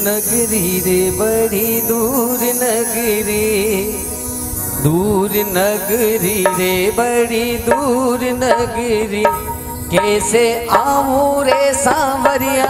नगरी रे, बड़ी दूर नगरी। दूर नगरी रे, बड़ी दूर नगरी। कैसे आऊँ रे सांवरिया,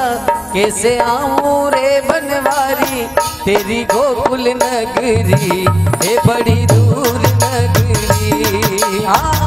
कैसे आऊँ रे बनवारी। तेरी गोकुल नगरी ये बड़ी दूर नगरी। हाँ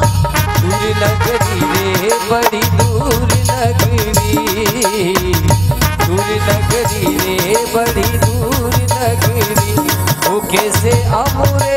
दूर नगरी रे बड़ी दूर नगरी। दूर नगरी रे, बड़ी दूर नगरी। वो कैसे आमूरे,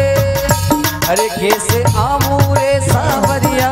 अरे कैसे आमूरे सावरिया।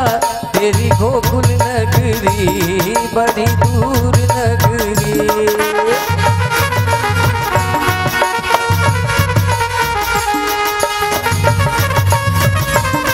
तेरी गोकुल नगरी, बड़ी दूर नगरी।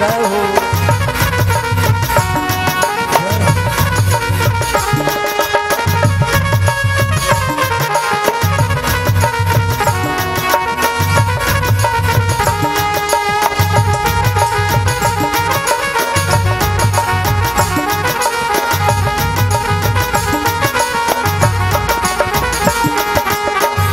रहो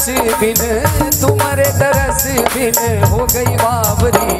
तुमरे दरस बिन तुम्हारे दरस बिन हो गई बाबरी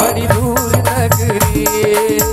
बड़ी दूर नगरी।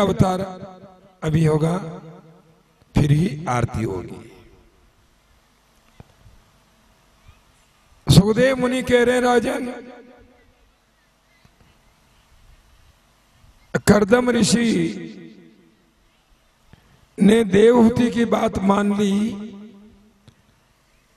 अवतार। अभी होगा, फिर ही आरती होगी। सुखदेव मुनि कह रहे राजन, करदम ऋषि ने देवहूति की बात मान ली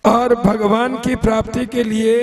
और भगवान की प्राप्ति के लिए,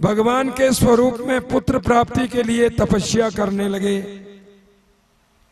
भगवान के स्वरूप में पुत्र प्राप्ति के लिए तपस्या करने लगे।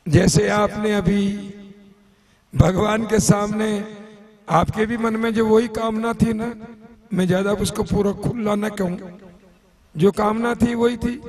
जैसे आपने अभी भगवान के सामने आपके भी मन में जो वही कामना थी ना, मैं ज़्यादा उसको पूरा खुला न कहूँ। जो कामना थी वही थी।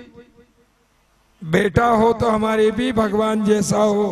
बेटा हो तो हमारे भी भगवान जैसा हो।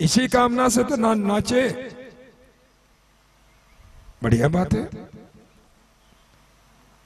इसी कामना से तो ना नाचे। बढ़िया बात है।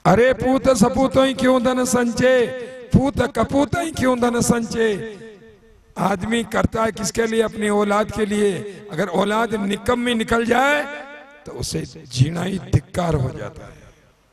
अरे पूत सपूत ही क्यों धन संचय पूत कपूत ही क्यों धन संचय आदमी करता है किसके लिए? अपनी औलाद के लिए। अगर औलाद निकम में निकल जाए तो उसे जीना ही धिक्कार हो जाता है।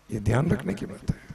ये ध्यान रखने की बात है।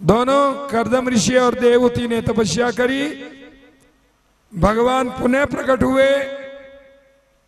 दोनों करदम ऋषि और देवती ने तपस्या करी। भगवान पुनः प्रकट हुए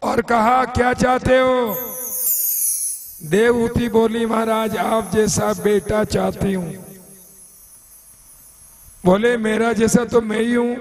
और कहा, क्या चाहते हो? देवहूति बोली, महाराज, आप जैसा बेटा चाहती हूँ। बोले, मेरा जैसा तो मैं ही हूँ।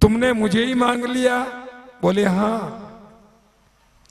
तुमने मुझे ही मांग लिया। बोले हाँ।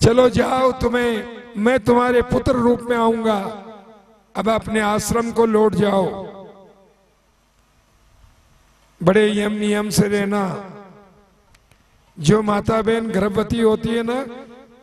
चलो जाओ तुम्हें, मैं तुम्हारे पुत्र रूप में आऊँगा। अब अपने आश्रम को लौट जाओ। बड़े यम नियम से रहना। जो माता बहन गर्भवती होती है ना,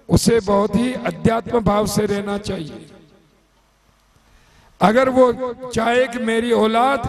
उसे बहुत ही अध्यात्म भाव से रहना चाहिए। अगर वो चाहे कि मेरी औलाद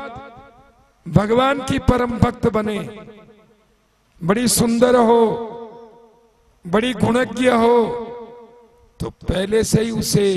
भगवान की परम भक्त बने, बड़ी सुंदर हो, बड़ी गुणज्ञ हो तो पहले से ही उसे,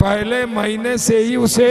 पहले महीने से ही उसे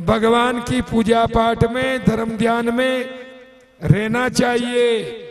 भगवान की पूजा पाठ में, धर्म ध्यान में रहना चाहिए।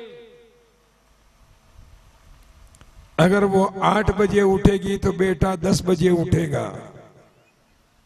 अगर वो आठ बजे उठेगी तो बेटा दस बजे उठेगा।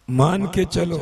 मान के चलो।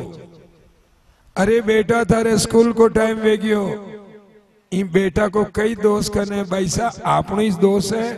अरे बेटा, तारे स्कूल को टाइम वेगियो इन बेटा को कई दोस्त करने। भाई साहब इस दोस्त है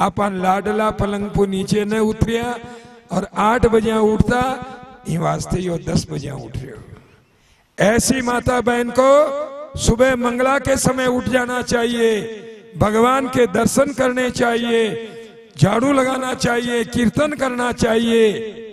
अपन लाडला पलंग पो नीचे न उतरिया और आठ बजे उठता इन वास्ते यो दस बजे उठ रहे हो। ऐसी माता बहन को सुबह मंगला के समय उठ जाना चाहिए, भगवान के दर्शन करने चाहिए, झाड़ू लगाना चाहिए, कीर्तन करना चाहिए।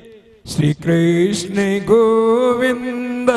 श्री कृष्ण गोविंद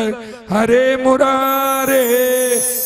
हरे मुरारे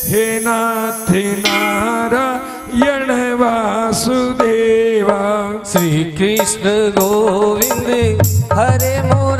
हे नाथ नारायण वासुदेवा। श्री कृष्ण गोविंद हरे मुरारी।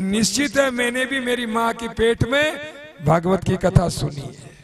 निश्चित है मैंने भी मेरी माँ के पेट में भागवत की कथा सुनी है।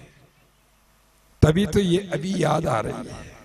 तभी तो ये अभी याद आ रही है।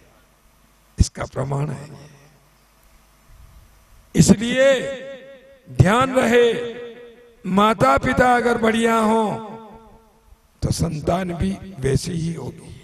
इसका प्रमाण है। इसलिए ध्यान रहे माता पिता अगर बढ़िया हो तो संतान भी वैसी ही होगी।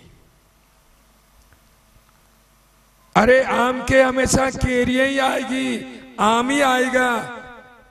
अरे, आम के हमेशा केरिया ही आएगी, आम ही आएगा।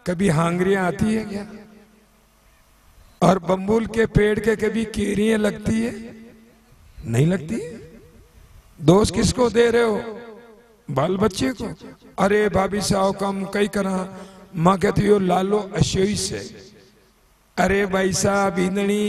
कभी हांगरियां आती है क्या और बम्बुल के पेड़ के कभी केरियां लगती है नहीं लगती दोष किसको दे रहे हो बाल बच्चे को अरे भाभी साहब कम कई करा माँ कहती हो लालो अशोई से अरे भाई साहब ईंदणी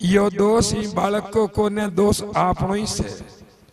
यो दोष ही बालक को कोने दोष આપણો ही से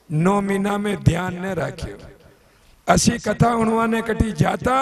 नौ महीना में ध्यान न राख्यो असी कथा उणवाने कटी जाता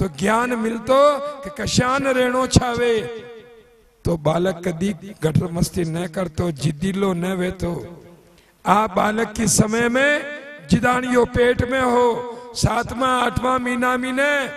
तो ज्ञान मिलतो कि कशान रेणो छावे। तो बालक कदी मस्ती न करतो जिद्दीलो न वेतो। आ बालक की समय में जिदानियो पेट में हो, सातवा, आठवा महीना महीने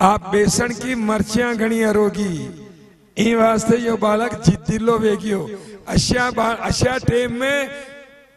आप बेसन की मर्चियाँ घणी अरोगी। ई वास्ते यो बालक जिद्दीलो वेगियो। अशा बा- अशा टेम में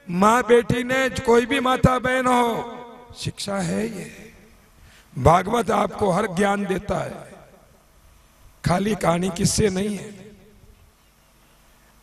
माँ बेटी ने कोई भी माता बहन हो, शिक्षा है ये। भागवत आपको हर ज्ञान देता है। खाली कहानी किससे नहीं है?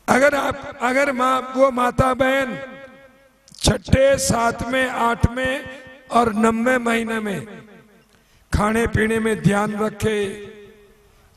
अगर आप, अगर माँ, वो माता बहन छठे सातवें आठवें और नब्बे महीने में खाने पीने में ध्यान रखे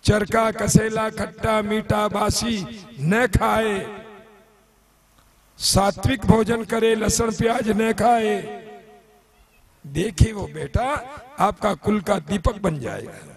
चरका कसेला, खट्टा, मीठा, बासी न खाए, सात्विक भोजन करे लसन प्याज न खाए देखिए वो बेटा, आपका कुल का दीपक बन जाएगा।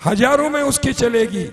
हज़ारों में उसकी चलेगी,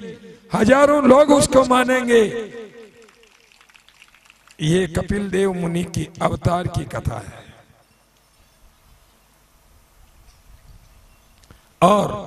हज़ारों लोग उसको मानेंगे। ये कपिल देव मुनि की अवतार की कथा है। और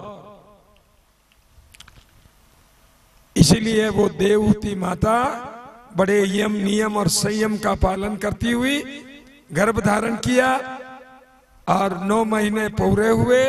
इसलिए वो देवहूति माता बड़े यम नियम और संयम का पालन करती हुई गर्भ धारण किया। और नौ महीने पूरे हुए।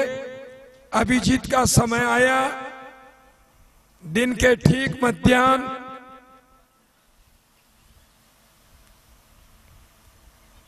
अभिजीत का समय आया। दिन के ठीक मध्यान्ह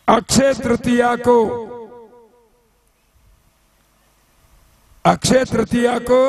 अक्षय तृतीया को, अक्षय तृतीया को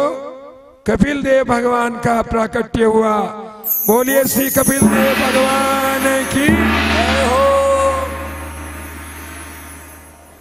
कपिल देव भगवान का प्राकट्य हुआ। बोलिए श्री कपिल देव भगवान की।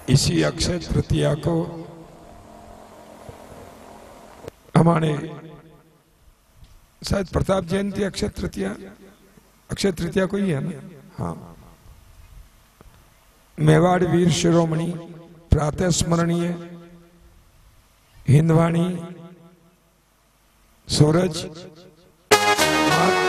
इसी अक्षय तृतीया को हमारे शायद प्रताप जयंती अक्षय तृतीया अक्षय तृतीया को ही है ना? हाँ। मेवाड़ वीर शिरोमणि, प्रातः स्मरणीय, हिंदवाणी, सूरज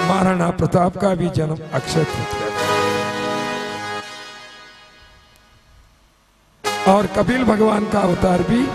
महाराणा प्रताप का भी जन्म अक्षय तृतीया और कपिल भगवान का अवतार भी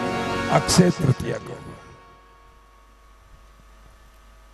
अक्षय तृतीया को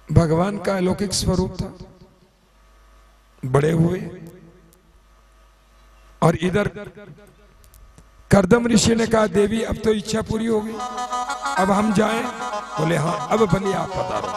भगवान का अलौकिक स्वरूप था। बड़े हुए। और इधर करदम ऋषि ने कहा, देवी, अब तो इच्छा पूरी हो गई। अब हम जाएँ? बोले हाँ अब भले आप पधारो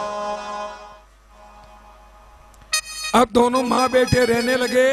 अब दोनों माँ बेटे रहने लगे।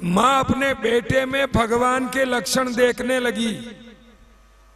माँ अपने बेटे में भगवान के लक्षण देखने लगी।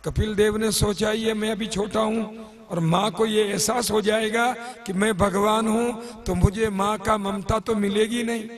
कपिल देव ने सोचा, ये मैं अभी छोटा हूँ और माँ को ये एहसास हो जाएगा कि मैं भगवान हूँ तो मुझे माँ का ममता तो मिलेगी नहीं।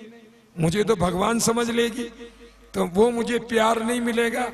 मुझे तो भगवान समझ लेगी तो वो मुझे प्यार नहीं मिलेगा,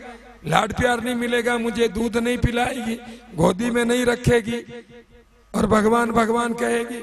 लाड प्यार नहीं मिलेगा, मुझे दूध नहीं पिलाएगी, गोदी में नहीं रखेगी और भगवान भगवान कहेगी,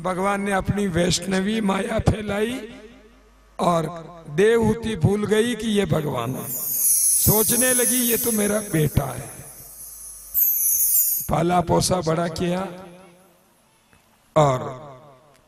भगवान ने अपनी वैष्णवी माया फैलाई और देवहूति भूल गई कि ये भगवान है। सोचने लगी, ये तो मेरा बेटा है। पाला पोसा बड़ा किया और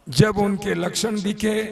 जब उनके लक्षण दिखे,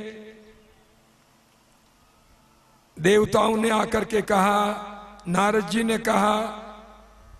देवताओं ने आकर के कहा, नारद जी ने कहा,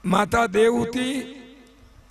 माता देवहूति,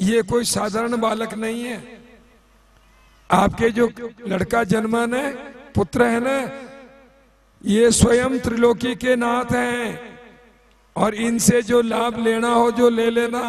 ये कोई साधारण बालक नहीं है। आपके जो लड़का जन्मा ने, पुत्र है ना ये स्वयं त्रिलोकी के नाथ हैं। और इनसे जो लाभ लेना हो, जो ले लेना।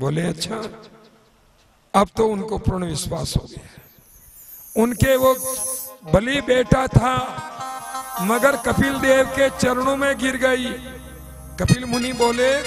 बोले अच्छा अब तो उनको पूर्ण विश्वास हो गया उनके वो बलि बेटा था, मगर कपिल देव के चरणों में गिर गई। कपिल मुनि बोले,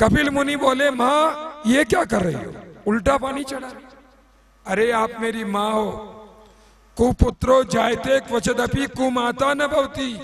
कपिल मुनि बोले, माँ, ये क्या कर रही हो? उल्टा पानी चढ़ा अरे, आप मेरी माँ हो। कुपुत्रो जायते क्वचदपि कुमाता न भवती।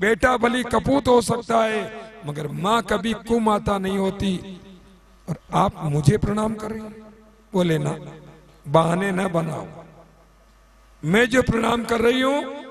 बेटा भली कपूत हो सकता है, मगर माँ कभी कुमाता नहीं होती। और आप मुझे प्रणाम कर रही हैं? बोले, ना, बहाने न बनाओ। मैं जो प्रणाम कर रही हूँ,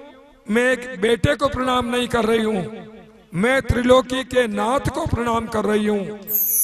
मैं एक बेटे को प्रणाम नहीं कर रही हूँ। मैं त्रिलोकी के नाथ को प्रणाम कर रही हूँ।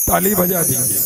ताली बजा दीजिए।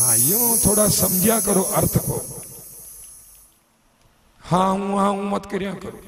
हाँ यूँ थोड़ा समझा करो अर्थ को। हाँ हूँ हाँ हूँ, मत करिया करो।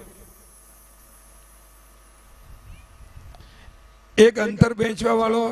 एक अंतर बेचवा वालों,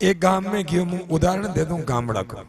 एक गाँव में હું उदाहरण दे दूँ गामड़ा को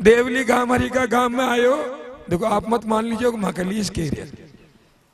देवली गाँव हरी का गाँव में आयो, देखो आप मत मान लीजिए मकलीस कह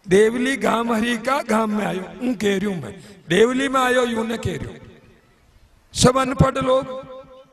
देवली गाँव हरी का गाँव में आयो हूँ कह रही हूँ मैं। देवली में आयो, यू ने कह रही हूँ। सब अनपढ़ लोग,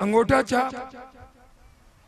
अंगूठा छाप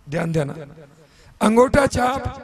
ध्यान देना। अंगूठा छाप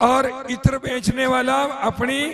और इत्र बेचने वाला अपनी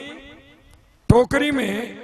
टोकरी में,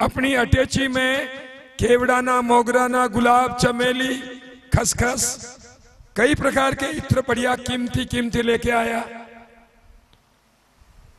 अपनी अटैची में केवड़ाना, मोगराना, गुलाब, चमेली, खसखस, कई प्रकार के इत्र बढ़िया कीमती कीमती लेके आया।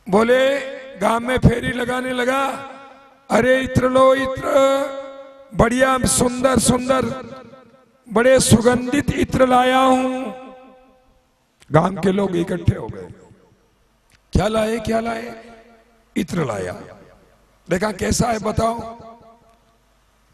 बोले, गाँव में फेरी लगाने लगा। अरे, इत्र लो, इत्र। बढ़िया, सुंदर सुंदर। बड़े सुगंधित इत्र लाया हूँ। गाँव के लोग इकट्ठे हो गए। क्या लाए क्या लाए? इत्र लाया। देखा कैसा है बताओ।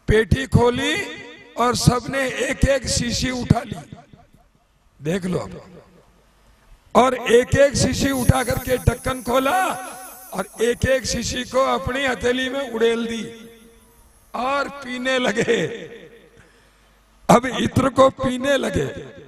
पेटी खोली और सबने एक एक शीशी उठा ली। देख लो अब। और एक एक शीशी उठा करके ढक्कन खोला और एक एक शीशी को अपनी हथेली में उड़ेल दी और पीने लगे। अब इत्र को पीने लगे।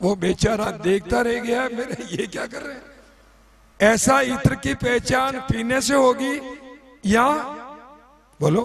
वो बेचारा देखता रह गया, मेरे, ये क्या कर रहे हैं? ऐसा इत्र की पहचान पीने से होगी या बोलो,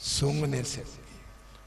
सूंघने से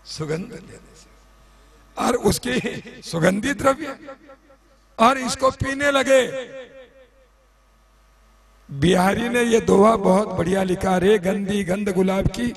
सुगंध लेने से और उसके सुगंधी द्रव्य, और इसको पीने लगे। बिहारी ने ये दोहा बहुत बढ़िया लिखा, रे गंदी गंध गुलाब की,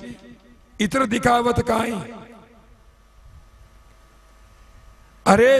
इत्र दिखावत काई अरे,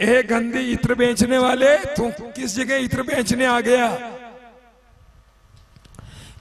ए गंदी इत्र बेचने वाले, तू किस जगह इत्र बेचने आ गया?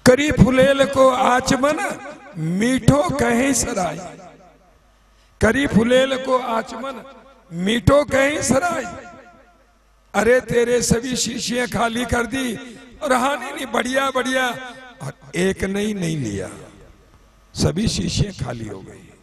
करी फुलेल को आचमन, मीठो कहीं सराय। करी फुलेल को आचमन, मीठो कहीं सराय। अरे, तेरे सभी शीशियाँ खाली कर दी और हानि नहीं, बढ़िया बढ़िया। और एक नहीं नहीं लिया। सभी शीशियाँ खाली हो गई।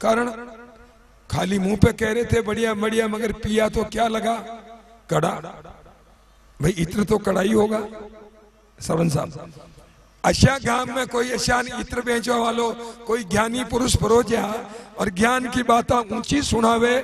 कारण खाली मुँह पे कह रहे थे, बढ़िया बढ़िया, मगर पिया तो क्या लगा? कड़ा। भाई, इत्र तो कड़ाई होगा सरवन साहब। अशा गाँव में कोई अशा इत्र बेचो वालो, कोई ज्ञानी पुरुष परोजा और ज्ञान की बात ऊँची सुनावे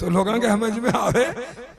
तो लोगों के समझ में आवे,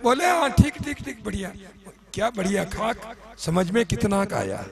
बोले हाँ ठीक ठीक ठीक, बढ़िया। क्या बढ़िया खाक, समझ में कितना का आया।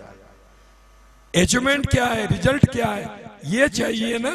एचमेंट क्या है, रिज़ल्ट क्या है? ये चाहिए ना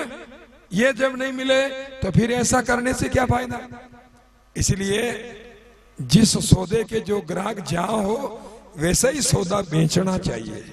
ये जब नहीं मिले तो फिर ऐसा करने से क्या फ़ायदा? इसलिए जिस सौदे के जो ग्राहक जहाँ हो, वैसा ही सौदा बेचना चाहिए।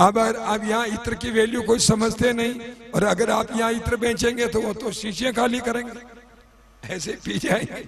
अब अगर आप यहाँ इत्र की वैल्यू कोई समझते नहीं, और अगर आप यहाँ इत्र बेचेंगे तो वो तो शीशे खाली करेंगे। ऐसे पी जाएँगे।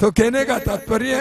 तो कहने का तात्पर्य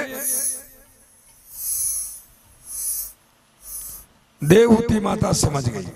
देवहूति माता समझ गई।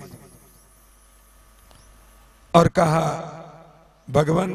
और कहा, भगवान,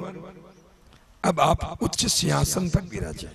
अब आप उच्च सिंहासन पर विराजे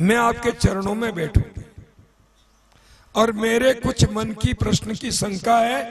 मैं आपके चरणों में बैठूँगी और मेरे कुछ मन की प्रश्न की शंका है,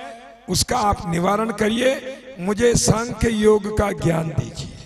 उसका आप निवारण करिए। मुझे सांख्य योग का ज्ञान दीजिए।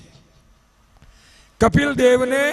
कपिल देव ने,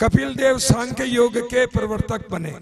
कपिल देव सांख्य योग के प्रवर्तक बने।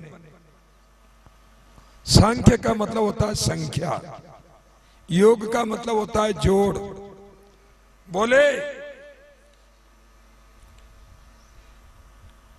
सांख्य का मतलब होता है संख्या। योग का मतलब होता है जोड़। बोले,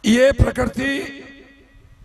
ये प्रकृति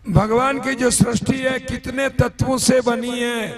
भगवान की जो सृष्टि है, कितने तत्वों से बनी है?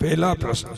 पहला प्रश्न।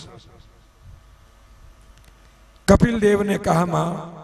कपिल देव ने कहा, माँ,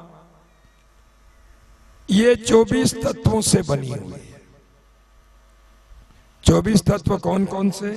ये 24 तत्वों से बनी हुई है। 24 तत्व कौन कौन से?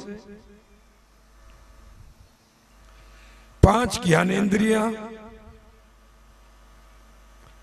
पाँच ज्ञानेन्द्रिया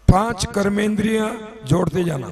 पाँच कर्मेंद्रियाँ जोड़ते जाना।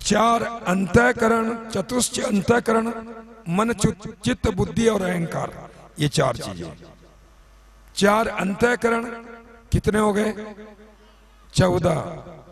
चार अंतःकरण, चतुष्ट अंतःकरण, मन चित्त, बुद्धि और अहंकार, ये चार चीज़ें। चार अंतःकरण कितने हो गए? चौदह।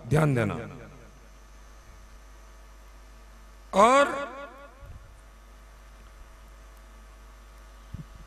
ध्यान देना। और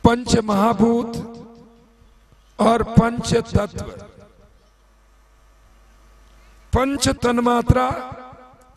पंच महाभूत और पंच तत्व। पंच तन्मात्रा,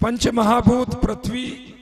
पंच महाभूत, पृथ्वी,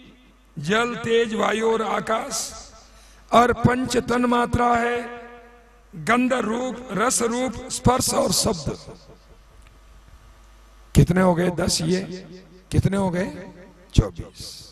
जल, तेज, वायु और आकाश। और पंच तन्मात्रा है गंध रूप रस रूप स्पर्श और शब्द। कितने हो गए? दस ये। कितने हो गए? चौबीस।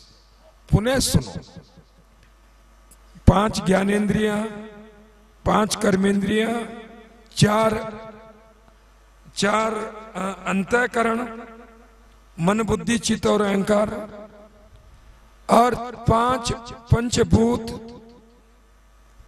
पुनः सुनो। पाँच ज्ञानेन्द्रिया पाँच कर्मेंद्रिया, चार चार अंतःकरण, मन बुद्धि, चित्त और अहंकार, और पाँच पंचभूत,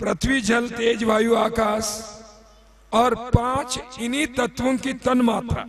पृथ्वी, जल, तेज, वायु, आकाश, और पाँच इन्हीं तत्वों की तन मात्रा।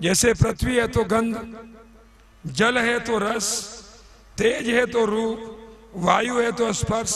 जैसे पृथ्वी है तो गंध, जल है तो रस, तेज है तो रूप वायु है तो स्पर्श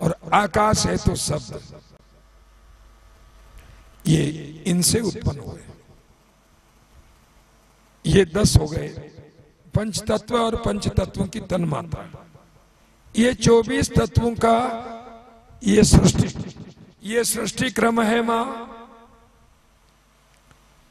और आकाश है तो शब्द। ये इनसे उत्पन्न हुए। ये दस हो गए। पंच तत्व और पंच तत्वों की तन मात्रा ये चौबीस तत्वों का ये सृष्टि। ये सृष्टि क्रम है माँ।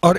और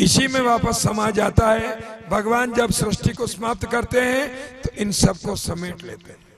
इसी में वापस समा जाता है। भगवान जब सृष्टि को समाप्त करते हैं तो इन सबको समेट लेते हैं।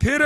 फिर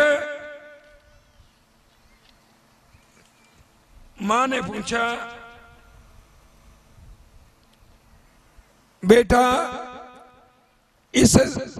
माँ ने पूछा, बेटा, इस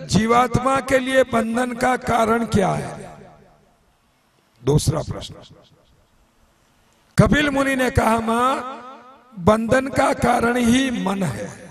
जीवात्मा के लिए बंधन का कारण क्या है? दूसरा प्रश्न। कपिल मुनि ने कहा, माँ बंधन का कारण ही मन है।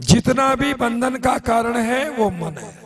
जितना भी बंधन का कारण है, वो मन है।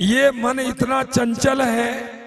ये मन इतना चंचल है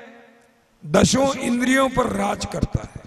दसों इंद्रियों पर राज करता है।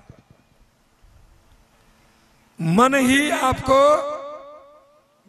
मन ही आपको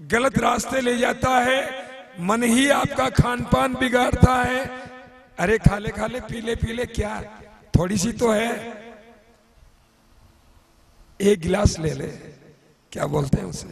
गलत रास्ते ले जाता है, मन ही आपका खान पान बिगाड़ता है। अरे खाले खाले पीले पीले क्या? थोड़ी सी तो है। एक गिलास ले ले। क्या बोलते हैं उसे?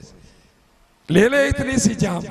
ले ले इतनी सी जाम।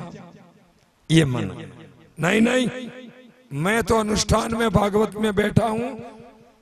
ये मन। नहीं नहीं, मैं तो अनुष्ठान में, भागवत में बैठा हूँ।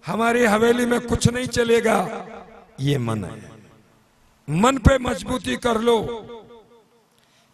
हमारी हवेली में कुछ नहीं चलेगा। ये मन है। मन पे मजबूती कर लो।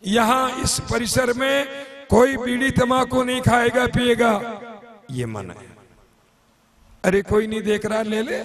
यहाँ इस परिसर में कोई बीड़ी तमाकू नहीं खाएगा, पिएगा। ये मन है। अरे कोई नहीं देख रहा, ले ले।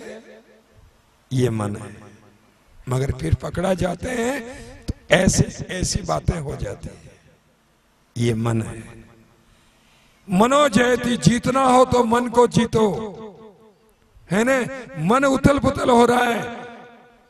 ये मन है। मगर फिर पकड़ा जाते हैं तो ऐसे, ऐसी बातें हो जाती है। ये मन है। मनो जयती जीतना हो तो मन को जीतो। है ना? मन उथल पुथल हो रहा है।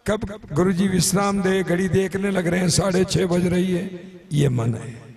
कब गुरुजी विश्राम दे, घड़ी देखने लग रहे हैं, साढ़े छह बज रही है। ये मन है।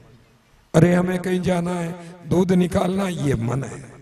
अरे हमें कहीं जाना है, दूध निकालना, ये मन है।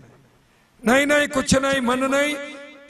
नहीं नहीं, कुछ नहीं, मन नहीं।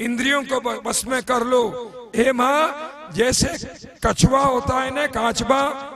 इंद्रियों को बस में कर लो। हे माँ जैसे कछुआ होता है ना, काचबा,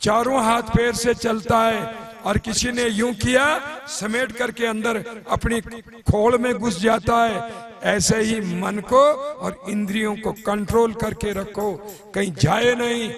चारों हाथ पैर से चलता है और किसी ने यूँ किया, समेट करके अंदर अपनी खोल में घुस जाता है। ऐसे ही मन को और इंद्रियों को कंट्रोल करके रखो, कहीं जाए नहीं,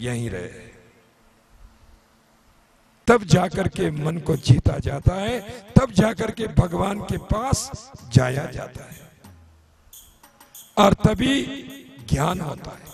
यहीं रहे। तब जाकर के मन को जीता जाता है, तब जाकर के भगवान के पास जाया जाता है। और तभी ज्ञान होता है,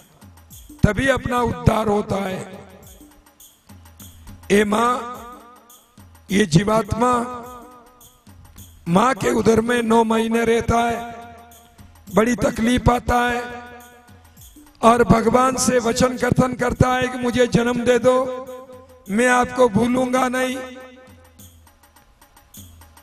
तभी अपना उद्धार होता है। ए माँ, ये जीवात्मा माँ के उधर में नौ महीने रहता है, बड़ी तकलीफ़ आता है, और भगवान से वचन कथन करता है कि मुझे जन्म दे दो, मैं आपको भूलूँगा नहीं।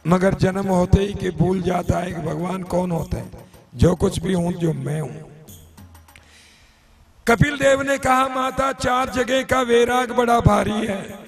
मगर जन्म होते ही कि भूल जाता है कि भगवान कौन होते हैं, जो कुछ भी हूँ, जो मैं हूँ। कपिल देव ने कहा, माता, चार जगह का वैराग बड़ा भारी है।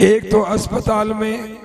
एक तो अस्पताल में,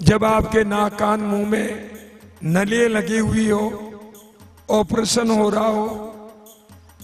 जब आपके नाक, कान, मुँह में नलिए लगी हुई हो, ऑपरेशन हो रहा हो,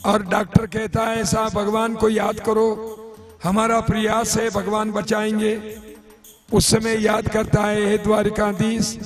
और डॉक्टर कहता है साहब भगवान को याद करो, हमारा प्रयास है, भगवान बचाएँगे। उस समय याद करता है, हे द्वारिकाधीश,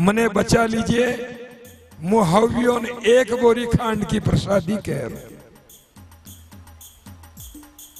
मने बचा लीजिए मुहव्यों ने एक बोरी खांड की प्रसादी कह रहे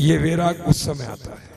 ये वैराग उस समय आता है।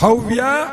हव्या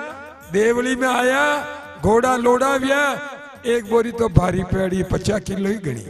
देवली में आया, घोड़ा लोड़ा व्या, एक बोरी तो भारी पेड़ी, पचास किलो ही गणी।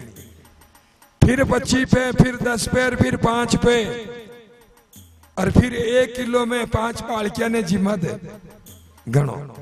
फिर पच्चीस पे, फिर दस पैर फिर पाँच पे। और फिर एक किलो में पाँच पालकिया ने जिम्मा दे। गणो।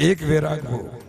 एक वैराग वो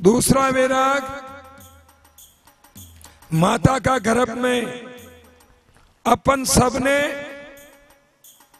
दूसरा वैराग माता का गर्भ में अपन सबने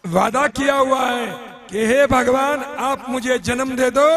वादा किया हुआ है कि हे भगवान, आप मुझे जन्म दे दो,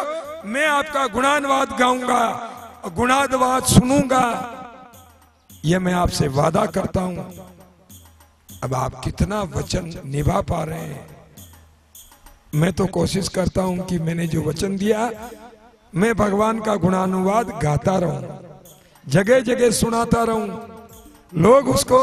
मैं आपका गुणानवाद गाऊँगा गुणादवाद सुनूँगा। यह मैं आपसे वादा करता हूँ। अब आप कितना वचन निभा पा रहे हैं। मैं तो कोशिश करता हूँ कि मैंने जो वचन दिया मैं भगवान का गुणानुवाद गाता रहूँ जगह जगह सुनाता रहूँ। लोग उसको,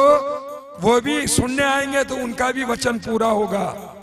वो भी सुनने आएँगे तो उनका भी वचन पूरा होगा।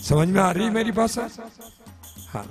समझ में आ रही मेरी भाषा? हाँ।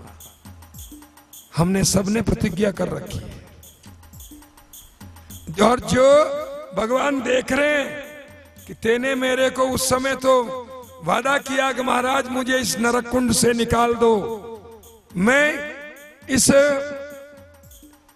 हमने सबने प्रतिज्ञा कर रखी है। और जो भगवान देख रहे हैं कि तेने मेरे को उस समय तो वादा किया कि महाराज मुझे इस नरक कुंड से निकाल दो, मैं इस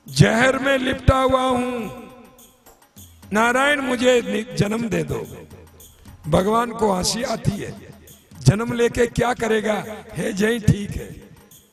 जहर में लिपटा हुआ हूँ। नारायण, मुझे जन्म दे दो। भगवान को हँसी आती है। जन्म लेके क्या करेगा? हे जय, ठीक है।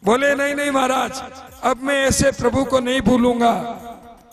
बोले, नहीं नहीं, महाराज, अब मैं ऐसे प्रभु को नहीं भूलूँगा।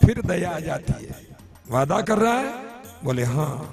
फिर दया आ जाती है। वादा कर रहा है? बोले हाँ।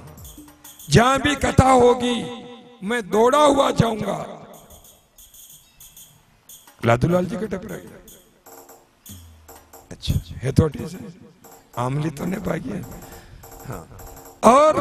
जहाँ भी कथा होगी, मैं दौड़ा हुआ जाऊँगा। लादूलाल जी का टपरा गया अच्छा है तो से आमली तो नहीं पाई हाँ। और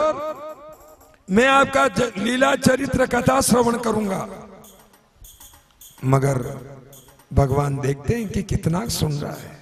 मैं आपका लीला चरित्र कथा श्रवण करूँगा। मगर भगवान देखते हैं कि कितना सुन रहा है।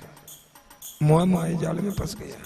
मोह माए जाल में फंस गया।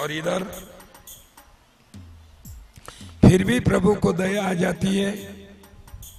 और इधर फिर भी प्रभु को दया आ जाती है।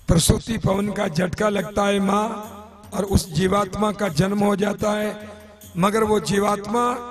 प्रसूति पवन का झटका लगता है माँ। और उस जीवात्मा का जन्म हो जाता है। मगर वो जीवात्मा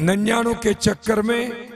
नन्याणु के चक्कर में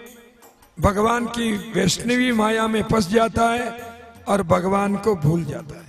भगवान की वैष्णवी माया में फंस जाता है और भगवान को भूल जाता है।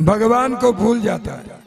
भगवान को भूल जाता है।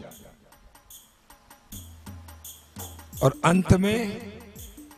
और अंत में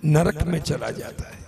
नरक में चला जाता है।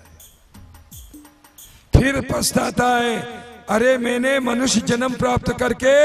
फिर पछताता है अरे मैंने मनुष्य जन्म प्राप्त करके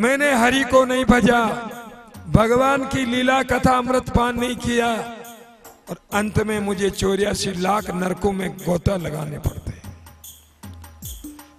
मैंने हरि को नहीं भजा। भगवान की लीला कथा अमृत पान नहीं किया। और अंत में मुझे चौरासी लाख नरकों में गोता लगाने पड़ते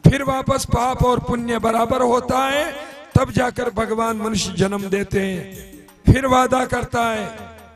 फिर वापस पाप और पुण्य बराबर होता है, तब जाकर भगवान मनुष्य जन्म देते हैं। फिर वादा करता है,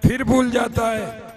फिर भूल जाता है।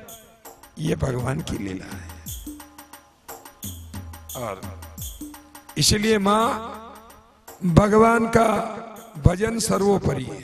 ये भगवान की लीला है। और इसलिए माँ, भगवान का भजन सर्वोपरि है।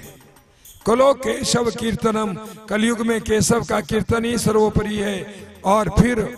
कलो केशव कीर्तनम, कलयुग में केशव का कीर्तन ही सर्वोपरि है। और फिर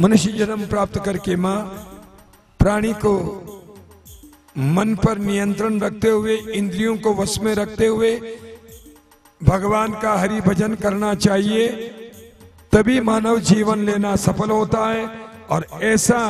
मनुष्य जन्म प्राप्त करके माँ, प्राणी को मन पर नियंत्रण रखते हुए, इंद्रियों को वश में रखते हुए, भगवान का हरि भजन करना चाहिए, तभी मानव जीवन लेना सफल होता है। और ऐसा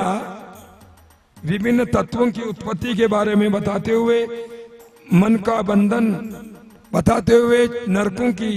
विभिन्न तत्वों की उत्पत्ति के बारे में बताते हुए, मन का बंधन बताते हुए, नरकों की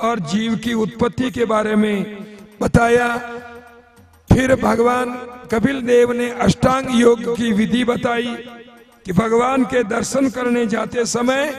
और जीव की उत्पत्ति के बारे में बताया। फिर भगवान कपिल देव ने अष्टांग योग की विधि बताई कि भगवान के दर्शन करने जाते समय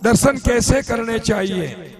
दर्शन कैसे करने चाहिए।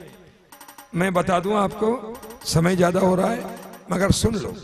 मैं बता दूँ आपको, समय ज़्यादा हो रहा है, मगर सुन लो।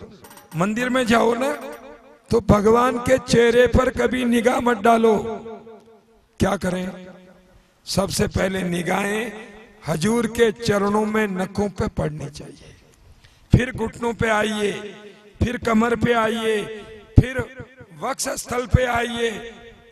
मंदिर में जाओ ना तो भगवान के चेहरे पर कभी निगाह मत डालो। क्या करें? सबसे पहले निगाहें हजूर के चरणों में नखों पे पड़नी चाहिए। फिर घुटनों पे आइए, फिर कमर पे आइए, फिर वक्ष स्थल पे आइए,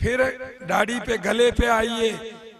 फिर दाढ़ी पे गले पे आइए,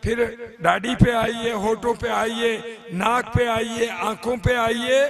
फिर दाढ़ी पे आइए, होठों पे आइए, नाक पे आइए, आँखों पे आइए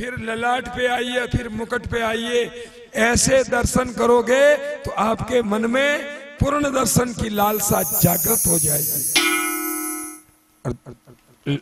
फिर ललाट पे आइए, फिर मुकुट पे आइए। ऐसे दर्शन करोगे तो आपके मन में पूर्ण दर्शन की लालसा जागृत हो जाएगी।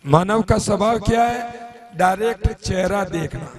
मानव का स्वभाव क्या है? डायरेक्ट चेहरा देखना।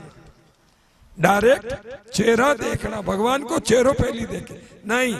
डायरेक्ट चेहरा देखना। भगवान को चेहरों पहली देखे। नहीं।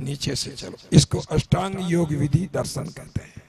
नीचे से चलो। इसको अष्टांग योग विधि दर्शन कहते हैं।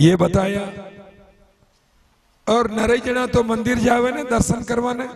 ये बताया और नरे जना तो मंदिर जावे ने, दर्शन करवाने।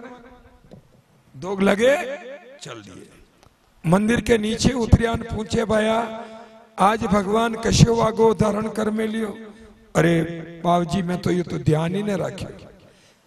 दो लगे, चल दिए। मंदिर के नीचे उतरियान पूछे, भाया, आज भगवान कश्यो वागो धारण कर में लियो अरे, बाबूजी, मैं तो ये तो ध्यान ही नहीं रखी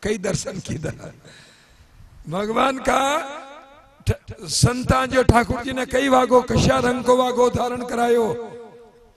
कई दर्शन की दर भगवान का संता जो ठाकुर जी ने कई वागो, कशा रंग को वागो धारण करायो,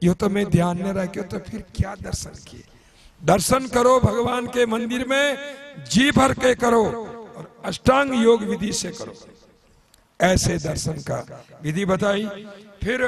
यो तो मैं ध्यान में रखियो तो फिर क्या दर्शन किए? दर्शन करो भगवान के मंदिर में, जी भर के करो और अष्टांग योग विधि से करो। ऐसे दर्शन का विधि बताई। फिर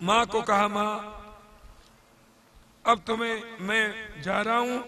माँ को कहा, माँ, अब तुम्हें मैं जा रहा हूँ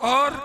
और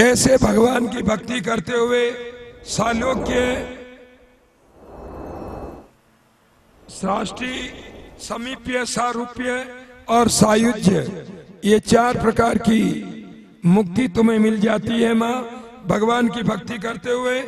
ऐसे भगवान की भक्ति करते हुए सालोक्य, साष्टी समीप्य, सारूप्य और सायुज्य, ये चार प्रकार की मुक्ति तुम्हें मिल जाती है माँ, भगवान की भक्ति करते हुए।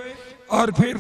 और फिर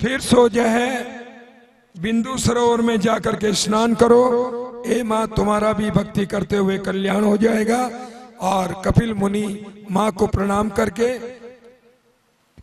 फिर सो जो है, बिंदु सरोवर में जाकर के स्नान करो। ए माँ, तुम्हारा भी भक्ति करते हुए कल्याण हो जाएगा। और कपिल मुनि माँ को प्रणाम करके,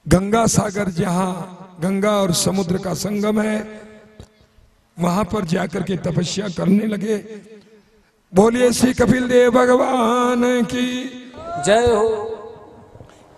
गंगा सागर जहाँ गंगा और समुद्र का संगम है वहाँ पर जाकर के तपस्या करने लगे। बोलिए श्री कपिल देव भगवान की। जय हो।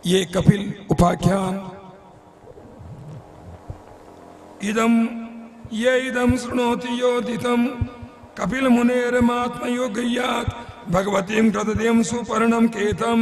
ये कपिल उपाख्यान। इदम ये इदम शृणोति योदितम कपिल मुनेर महात्मयोगय्यात भगवतीम कृतदेम सुपर्णम केतम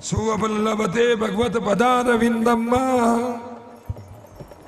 सुवल्लभते भगवत पदारविंदम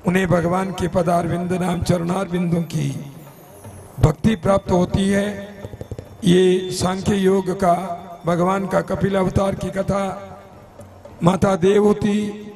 उन्हें भगवान के पदार पदारविंद नाम चरणार बिंदों की भक्ति प्राप्त होती है। ये सांख्य योग का, भगवान का कपिल अवतार की कथा, माता देवती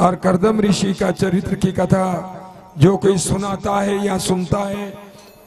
और करदम ऋषि का चरित्र की कथा, जो कोई सुनाता है या सुनता है,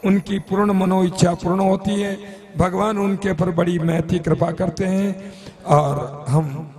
उनकी पूर्ण मनो इच्छा पूर्ण होती है। भगवान उनके पर बड़ी महती कृपा करते हैं और हम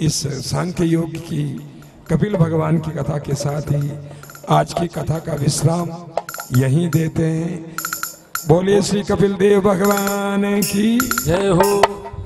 इस सांख्य योग की कपिल भगवान की कथा के साथ ही आज की कथा का विश्राम यहीं देते हैं। बोलिए श्री कपिल देव भगवान की। जय हो।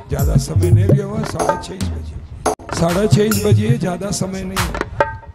ज़्यादा समय नहीं भी हुआ साढ़े छह बजे। साढ़े छह बजे ज़्यादा समय नहीं।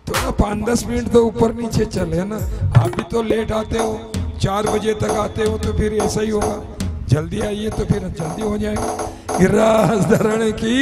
थोड़ा पाँच दस मिनट तो ऊपर नीचे चले ना। आप भी तो लेट आते हो चार बजे तक आते हो तो फिर ऐसा ही होगा। जल्दी आइए तो फिर जल्दी हो जाएगा। गिरास धरण की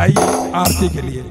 आइए आरती के लिए।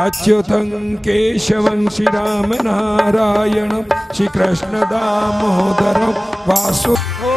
अच्युतं केशव श्रीराम नारायण नारायणं श्री कृष्ण दामोदरं वासु ओ,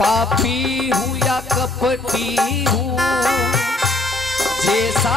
पापी हूँ या कपटी हूँ, जैसा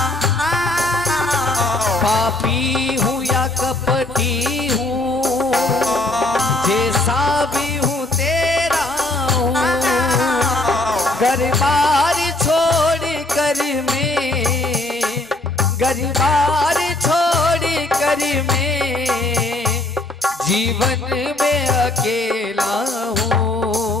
जीवन में अकेला हूँ,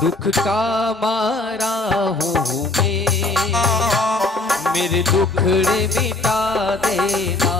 दुख का मारा हूँ मैं। मेरे दुखड़े मिटा देना,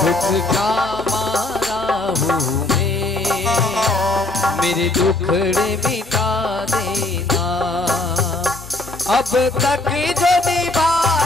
दुख का मारा हूँ मैं। मेरे दुखड़े मिटा देना। अब तक जो निभाया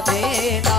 देना।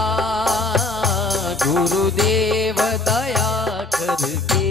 गुरुदेव दया करके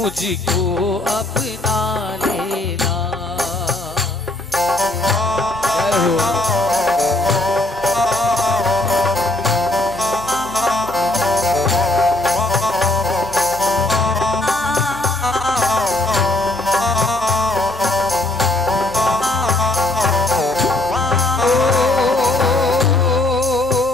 मुझको अपना लेना।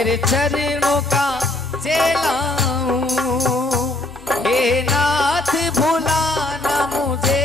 तेरे चरणों का चेला हूँ नाथ, भुलाना मुझे।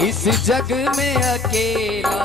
इस जग में अकेला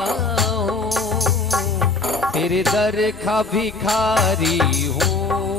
तेरे दर का भिखारी हूँ।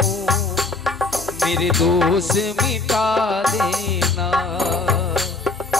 मेरे दोष मिटा देना।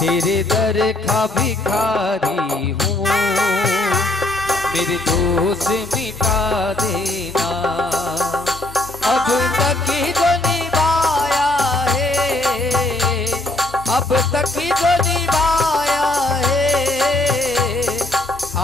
तेरे दर का भिखारी हूँ। मेरे दोष मिटा देना। अब तक ही जो निभाया है, अब तक ही जो निभाया है,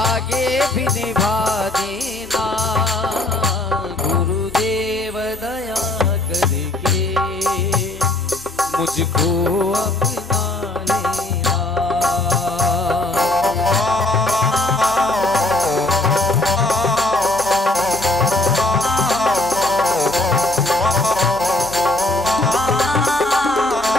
आगे भी निभा देना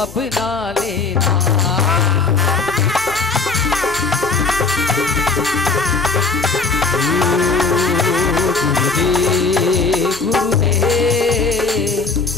अपना लेना।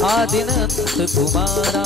आदिनंद कुमारा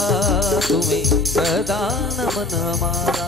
तुम्हें सदा नमन हमारा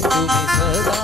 तुम्हें सदा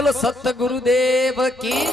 बोलो सत्य गुरुदेव की।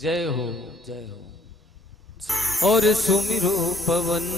जय हो जय हो। और सुमिरो पवन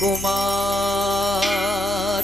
कुमार।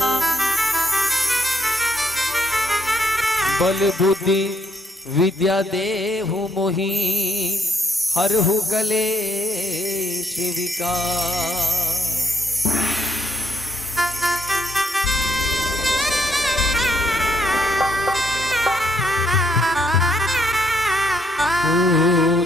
बल बुद्धि विद्या देहु मोही, हर हु गले शिविका।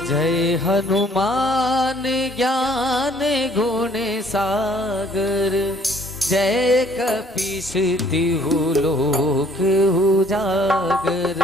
जय हनुमान ज्ञान गुण सागर, जय कपीश तिहु लोक उजागर।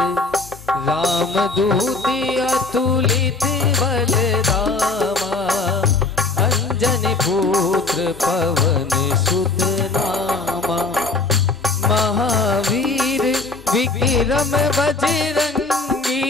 राम दूति अतुलित बल रामा अंजन पुत्र पवन सुत नामा। महावीर विक्रम बजरंगी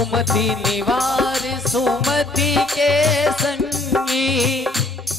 कुमति निवार सुमति के संगी।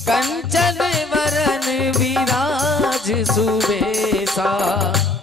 कंचन वरन विराज सुबेसा।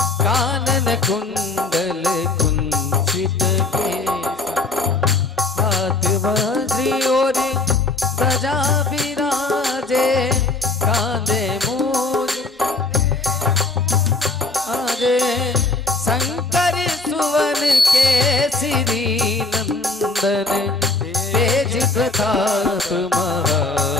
कानन कुंडल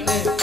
लखन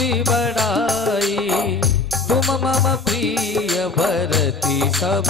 बहुत बड़ाई तुम मम प्रिय भरती सम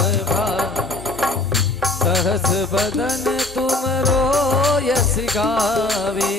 सहस बदन तुम रो यस गावे।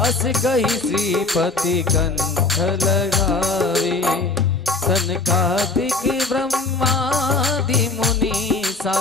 अस कही श्रीपति कंठ लगावे। सन सनकादिक ब्रह्मादि मुनीसा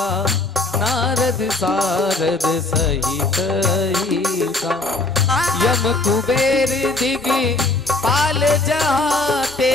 नारद सारद सहित यम कुबेर दिग पाल जहाते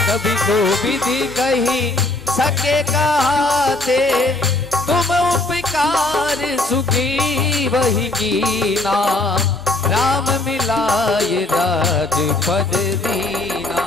कभी को विधि कही सके कहाते तुम उपकार सुखी, वही कीना। राम मिलाए राज पद दीना।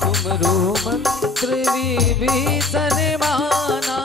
तुम रो मंत्र विभीषण माना।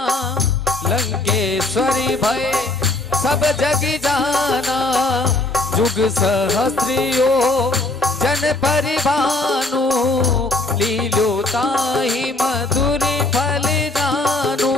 लंकेश्वरी भय सब जग जाना। जुग सहस्रियो, जन परिभानु लीलो ताही मधुर फल जानू।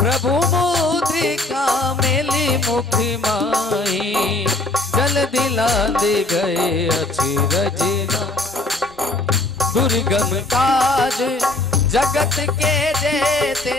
प्रभु मुद्रिका मेली मुख माही, जल दिला दे गए अचिरजना। दुर्गम काज जगत के देते,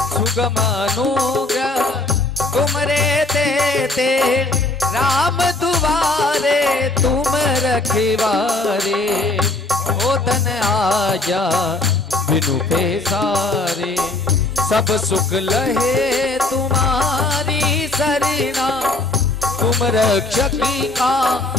सुगम अनुग्रह तुमरे देते राम दुआरे, तुम रखवारे। ओ तन आजा, बिनु पेसारे सब सुख लहे तुम्हारी सरना। तुम रक्षक का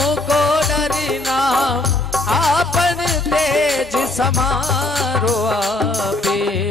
को डरना। आपन तेज समारो आपे।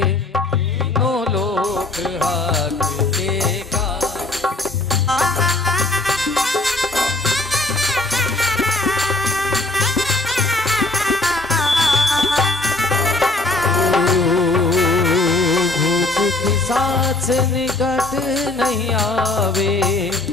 पिशाच निकट नहीं आवे,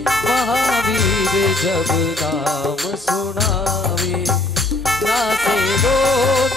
महावीर जब नाम सुनावे। नासे रोग,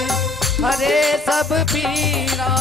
हरे सब पीरा।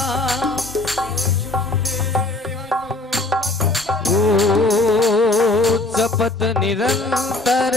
जपत निरंतर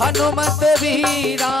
हनुमत वीरा।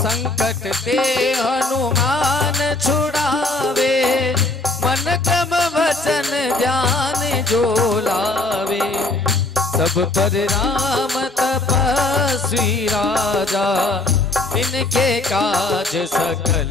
संकट ते हनुमान छुड़ावे मन क्रम वचन ध्यान जो लावे। सब पर राम तपस्वी राजा, इनके काज सकल।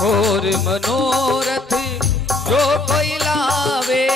और मनोरथ जो कोई लावे,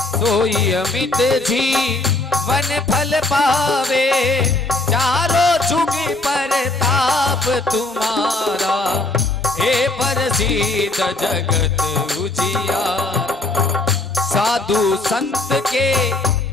सोई अमित जी वन फल पावे। चारों जुग पर ताप तुम्हारा हे जगत उजिया। साधु संत के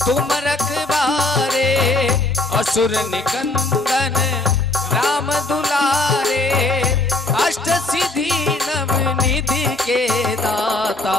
तुम रखबारे असुर निकंदन राम दुलारे, अष्ट सिद्धि नव निधि के दाता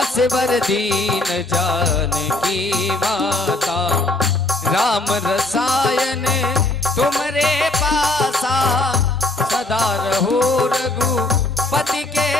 असवर दीन जान की माता। राम रसायन तुमरे पासा सदा रहो रघुपति के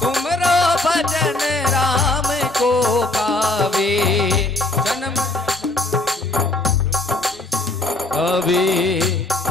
तुमरो भजन राम को पावे जन्म। अबे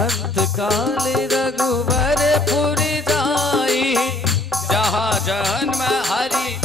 अंत काल रघुवर पुरी जाई। जहाँ जन्म हरि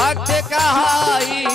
भक्त कहाई।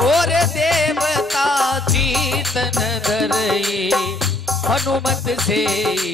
और देवता चीतन धरई हनुमत से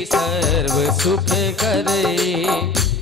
सर्व सुख करे।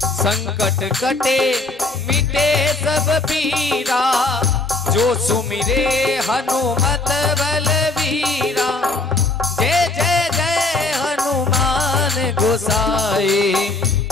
संकट कटे, मिटे सब पीरा जो सुमिरे, हनुमत बलवीरा। जय जय जय, हनुमान गोसाई।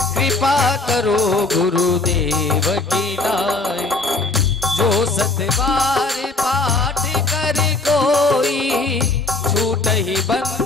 कृपा करो गुरुदेव की नाय जो सतबार पाठ कर कोई, छूट ही बंदी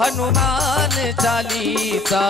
हनुमान चालीसा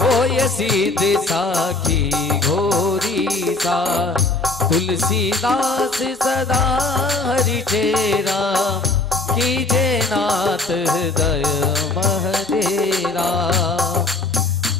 होय सिद्ध साखी घोरी सा तुलसीदास सदा हरि चेरा कीजे नाथ हृदय महदेरा।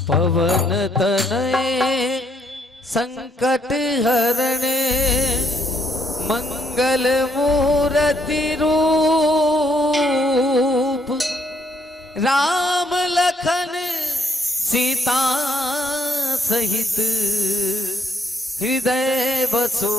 पवन तनय संकट हरण, मंगल मूर्ति रूप। राम लखन सीता सहित हृदय बसो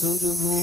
सुरभू।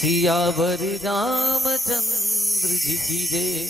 सियावर रामचंद्र जी की जय।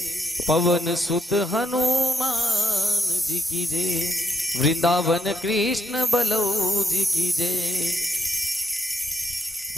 पवन सुत हनुमान जी की जय। वृंदावन कृष्ण बलो जी की जय।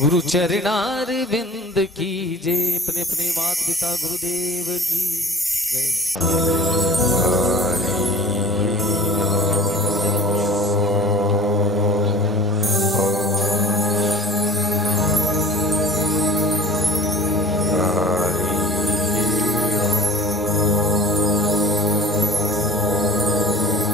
गुरु चरणार बिंद की जय। अपने अपने माता पिता गुरुदेव की। जय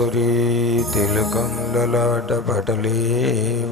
कस्तूर तिलकं ललाटपटले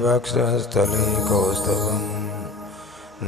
वक्षस्थले कौस्तवम्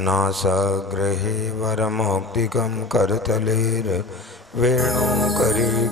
नासाग्रहे वरमौक्तिकं करतलेर्वेणुकरी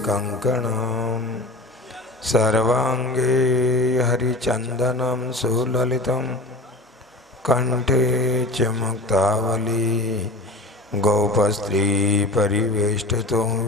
कङ्कणम् सर्वाङ्गे हरिचन्दनं सुललितं कण्ठे च मुक्तावली गोपस्त्रीपरिवेष्टितो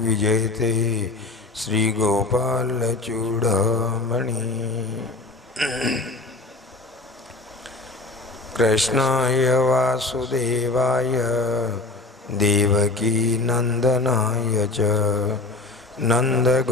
विजयते श्रीगोपालचूडामणि कृष्णाय वासुदेवाय देवकीनन्दनाय च नन्दगोपकुमाराय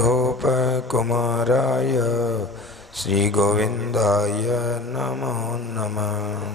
श्रीगोविन्दाय नमो नमः।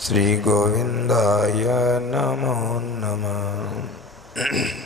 श्रीगोविन्दाय नमो नमः।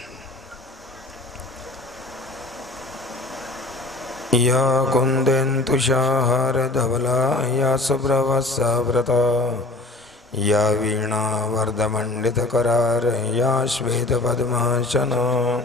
या कुन्देन्दुषाहारधवला या सुब्रवस्साव्रता या वीणावर्धमण्डितकरार, या श्वेतपद्मासना,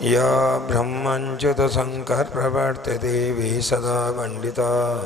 या ब्रह्मञ्च्युतशङ्करप्रवर्तदेवी सदा वण्डिता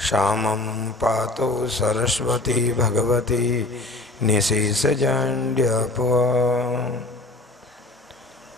श्यामं पातु सरस्वती भगवती निशेषजाण्ड्यपुआ।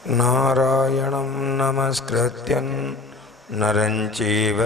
नारायणं नमस्कृत्यं नरं चैव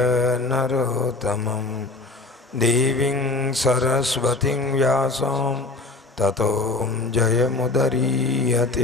नरोत्तमं। देवीं सरस्वतीं व्यासं ततो जयमुदरीयते।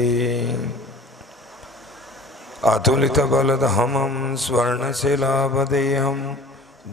अतुलितबलधामं स्वर्णशिलावदेयं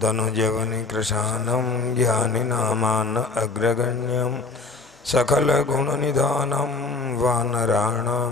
धनुजवनिकृशानं ज्ञानिनामान् अग्रगण्यं, सकलगुणनिधानं वानराणामधीशं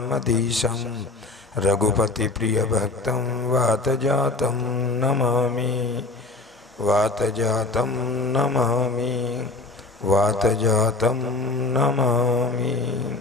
रघुपतिप्रियभक्तं वातजातं नमामि। वातजातं नमामि। वातजातं नमामि।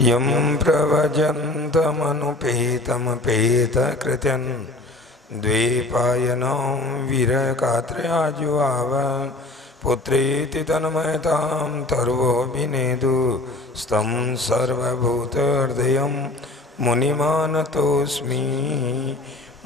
यं प्रवजन्तमनुपेतमपेतकृत्यन् द्वैपायनं वीरकात्रयाजुवाव। पुत्रेति तन्मयतां तर्वोऽभिनेदु स्तं सर्वभूतहृदयं मुनिमानतोऽस्मि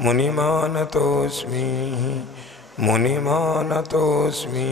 मुनिमानतोऽस्मि मुनिमानतोऽस्मि।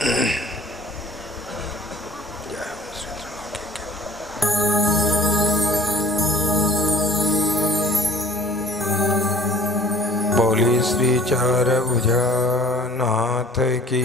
बोली श्री चार उजा नाथ की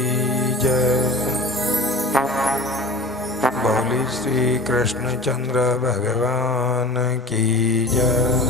जय। बोली श्री कृष्णचंद्र भगवान की जय।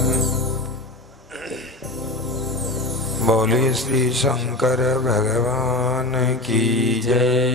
बोली श्री शंकर भगवान की जय।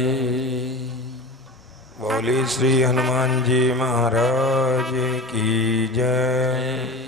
बोली श्री हनुमान जी महाराज की जय।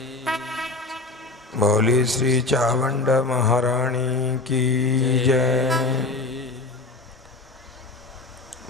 बोली श्री चावंड महारानी की जय।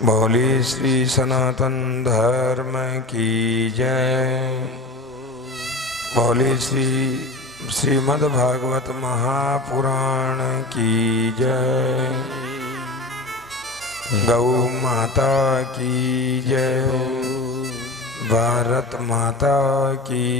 बोली श्री सनातन धर्म की जय। बोली श्री, श्रीमद् भागवत महापुराण की जय। गौ माता की जय। भारत माता की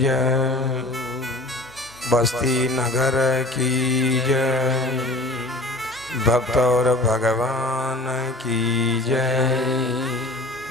जय। बस्ती नगर की जय। भक्त और भगवान की जय।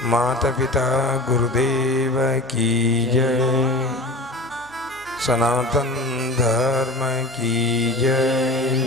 माता पिता गुरुदेव की जय। सनातन धर्म की जय।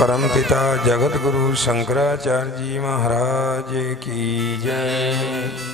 परमपिता जगत गुरु शंकराचार्य जी महाराज की जय।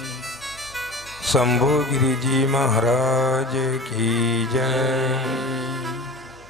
शंभु गिरि जी महाराज की जय।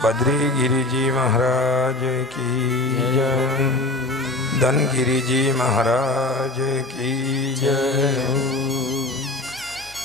बद्री गिरि जी महाराज की जय। धनगिरि जी महाराज की जय।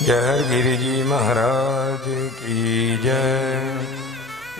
जय गिरि जी महाराज की जय।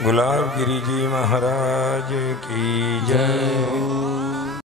गुलाब गिरि जी महाराज की जय।